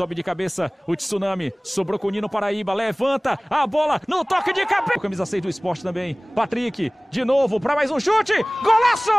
sobe de cabeça o tsunami. Sobrou com o Nino Paraíba. Levanta a bola no toque de cabeça. Camisa 6 do esporte também. Patrick, de novo, para mais um chute. Golaço!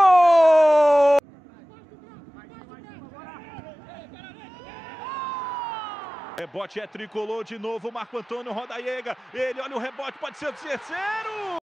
Rebote é tricolor de novo, Marco Antônio Rodaiega. Ele olha o rebote, pode ser o terceiro.